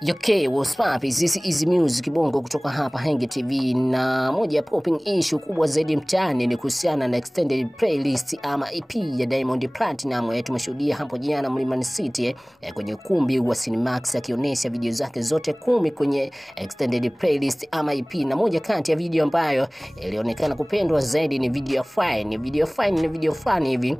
Okay, what's up? This is music bongo kutoka hapa Henge TV, na moja ya popping issue kubwa zaidi mtaani ni kuhusiana na extended playlist ama EP ya Diamond Platinum. Eh, tumeshuhudia hapo jana Mlimani City eh, kwenye ukumbi wa Cinemax akionyesha video zake zote kumi kwenye extended playlist ama EP, na moja kati ya video ambayo ilionekana kupendwa zaidi ni video ya Fine. Video Fine ni video fulani hivi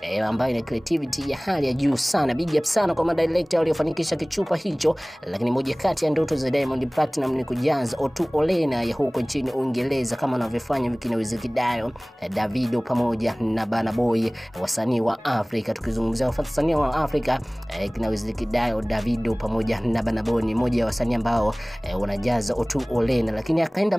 eh, ambayo ina creativity ya hali ya juu sana. Big up sana kwa madirector waliofanikisha kichupa hicho, lakini moja kati ya ndoto za Diamond Platinum ni kujaza O2 Arena ya huko nchini Uingereza kama anavyofanya Vikina Wizkidayo, Davido pamoja na Burna Boy, wasanii wa Afrika. Tukizungumzia wasanii wa Afrika eh, kina Wizkidayo, Davido pamoja na Burna Boy ni moja ya wasanii ambao eh, wanajaza O2 Arena, lakini akaenda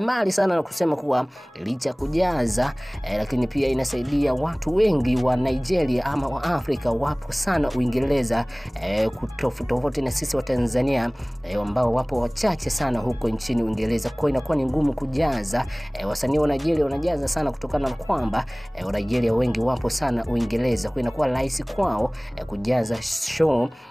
mbali sana na kusema kuwa licha kujaza eh, lakini pia inasaidia watu wengi wa Nigeria ama wa Afrika wapo sana Uingereza eh, tofauti na sisi wa Tanzania eh, ambao wapo wachache sana huko nchini Uingereza, kwa inakuwa ni ngumu kujaza. E, wasanii wa Nigeria wanajaza sana kutokana na kwamba e, wa Nigeria wengi wapo sana Uingereza, kwa inakuwa rahisi kwao e, kujaza show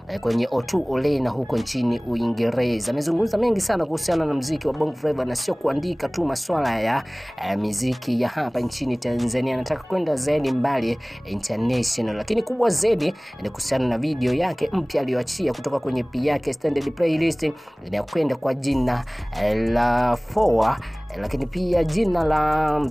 e, kwenye O2 Arena huko nchini Uingereza. Amezungumza mengi sana kuhusiana na mziki wa Bongo Flava na sio kuandika tu masuala ya e, miziki ya hapa nchini Tanzania, anataka kwenda zaidi mbali international, lakini kubwa zaidi ni kuhusiana na video yake mpya aliyoachia kutoka kwenye EP yake standard Playlist inayokwenda kwa jina eh, la Foa eh, lakini pia jina la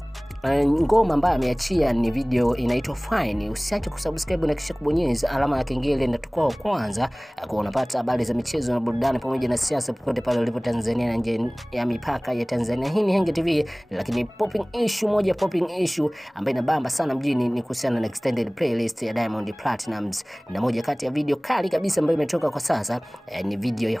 Uh, ngoma ambayo ameachia ni video inaitwa Fine. Usiache kusubscribe na kisha kubonyeza alama ya kengele na tukao kwanza kwa unapata habari za michezo na burudani pamoja na siasa popote pale ulipo Tanzania na nje ya mipaka ya Tanzania. Hii ni Henge TV, lakini popping issue moja, popping issue ambayo inabamba sana mjini ni kuhusiana na extended playlist ya Diamond Platnumz, na moja kati ya video kali kabisa ambayo imetoka kwa sasa eh, ni video ya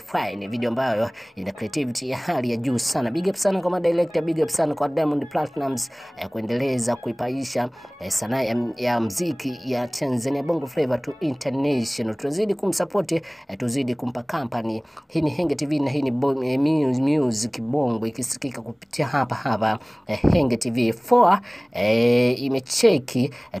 Fine, video ambayo ina creativity ya hali ya juu sana. Big up sana kwa director, big up sana kwa Diamond Platnumz eh, kuendeleza kuipaisha eh, sanaa ya, ya mziki ya Tanzania Bongo Flava to international. Tuzidi kumsupport eh, tuzidi kumpa company. Hii ni Henge TV na hii ni bo, eh, music bongo ikisikika kupitia hapa hapa eh, Henge TV 4 eh, imecheki eh,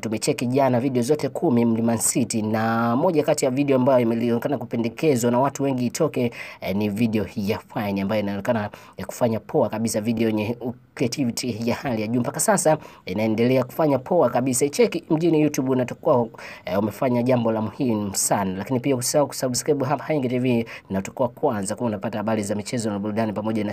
tumecheki jana video zote kumi Mlimani City, na moja kati ya video ambayo imeonekana kupendekezwa na watu wengi itoke eh, ni video ya Fine ambayo inaonekana eh, kufanya poa kabisa, video yenye creativity ya hali ya juu mpaka sasa inaendelea kufanya poa kabisa. Cheki mjini YouTube unatakuwa eh, umefanya jambo la muhimu sana, lakini pia usisahau kusubscribe hapa Hangi TV na utakuwa kwanza kuwa unapata habari za michezo na burudani pamoja na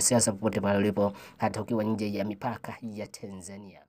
siasa popote pale ulipo, hata ukiwa nje ya mipaka ya Tanzania.